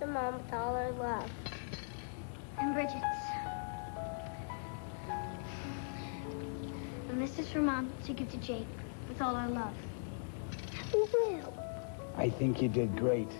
to Mom with all our love. And Bridget's. And this is for Mom to give to Jake with all our love. We will. I think you did great.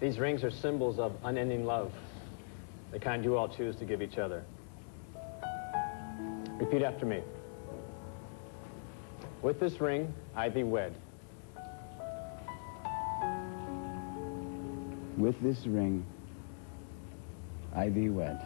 These rings are symbols of unending love, the kind you all choose to give each other. Repeat after me. With this ring, I thee wed. With this ring, I thee wed.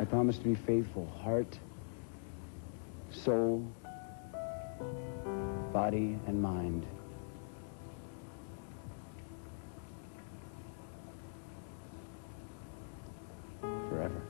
I promise to be faithful, heart, soul, body, and mind. Forever.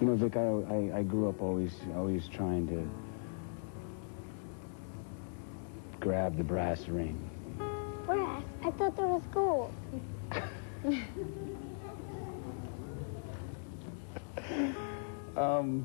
You know, Vic, I, I, I grew up always, always trying to grab the brass ring. Brass. I thought there was gold. Um,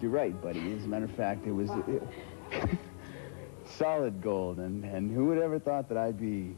you're right, buddy. As a matter of fact, it was it, solid gold, and, and who would ever thought that I'd be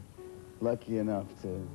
lucky enough to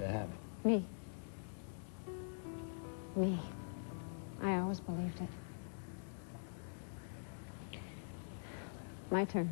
to have it? Me. Me. I always believed it. My turn.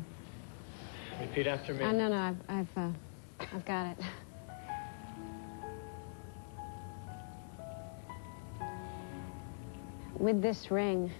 Repeat after me. Oh, no, no, I've, I've, uh, I've got it. With this ring,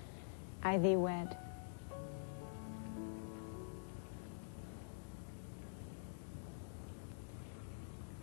I thee wed.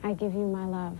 I give you my love.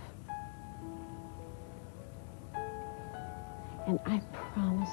And I promise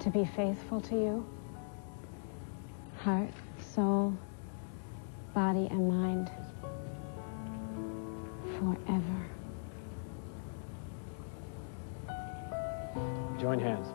to be faithful to you, heart, soul, body, and mind, forever. Join hands.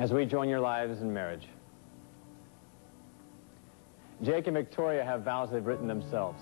As we join your lives in marriage. Jake and Victoria have vows they've written themselves.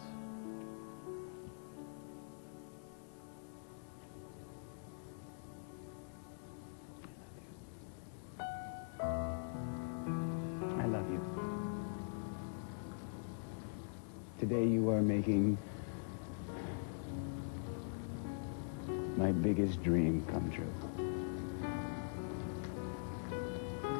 Today you are making my biggest dream come true.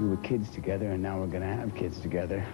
We were kids together, and now we're gonna have kids together.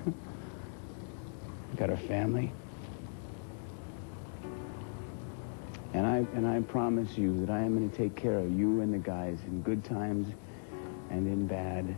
Got a family. And I, and I promise you that I am going to take care of you and the guys in good times and in bad.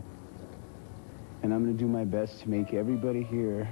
And I'm going to do my best to make everybody here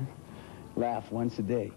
laugh once a day.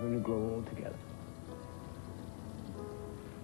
We're going to grow old together.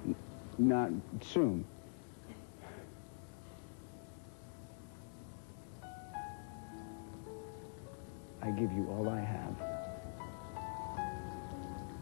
N- not soon. I give you all I have,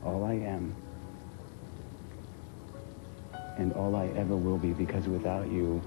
all I am, and all I ever will be because without you,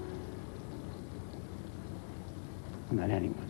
not anyone.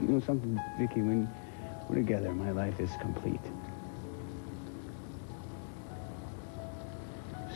You know something, Vicky, when we're together, my life is complete.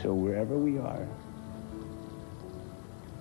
So wherever we are,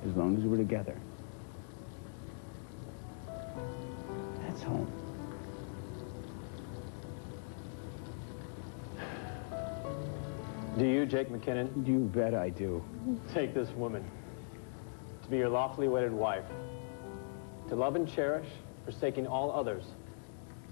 as long as we're together, that's home. Do you, Jake McKinnon, You bet I do. take this woman to be your lawfully wedded wife, to love and cherish, forsaking all others,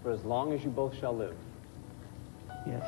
for as long as you both shall live? Yes.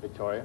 Victoria?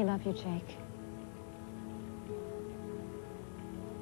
We love you, Jake.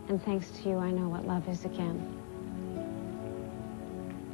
And thanks to you, I know what love is again.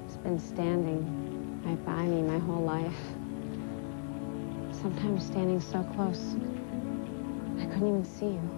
It's been standing right by me my whole life. Sometimes standing so close, I couldn't even see you.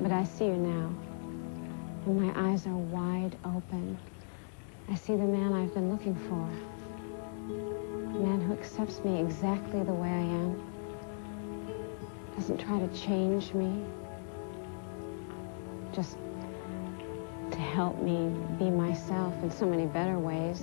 But I see you now, and my eyes are wide open. I see the man I've been looking for. Accepts me exactly the way I am. Doesn't try to change me. Just to help me be myself in so many better ways.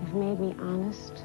You've made me honest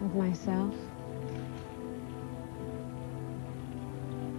with myself.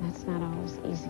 That's not always easy.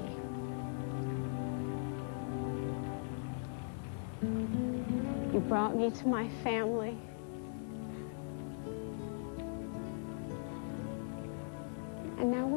You brought me to my family.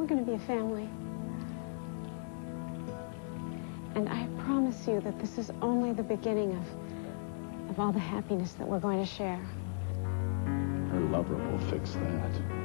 We're going to be a family. And I promise you that this is only the beginning of, of all the happiness that we're going to share. Her lover will fix that.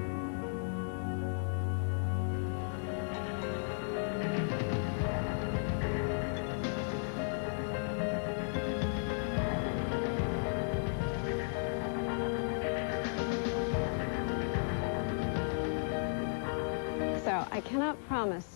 I cannot promise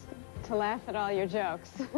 to laugh at all your jokes.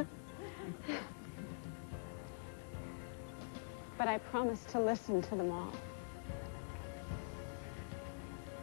but I promise to listen to them all.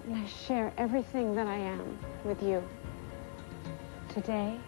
And I share everything that I am with you. Today,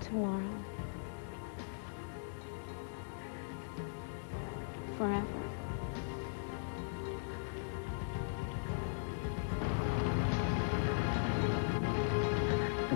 tomorrow, forever.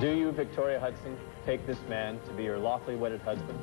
Do you, Victoria Hudson, take this man to be your lawfully wedded husband?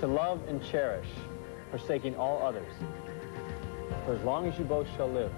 To love and cherish, forsaking all others, for as long as you both shall live.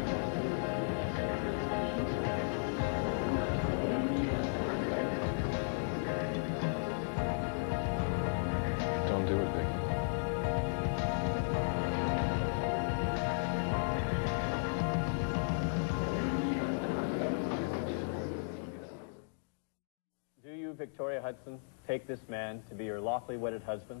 Victoria Hudson, take this man to be your lawfully wedded husband?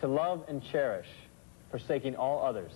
To love and cherish, forsaking all others,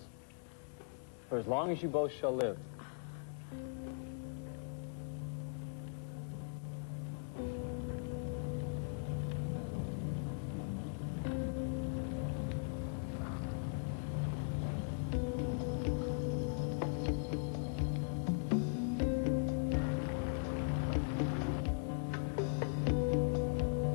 for as long as you both shall live.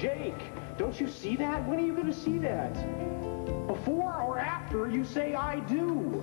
Jake. Don't you see that? When are you going to see that? Before or after you say I do?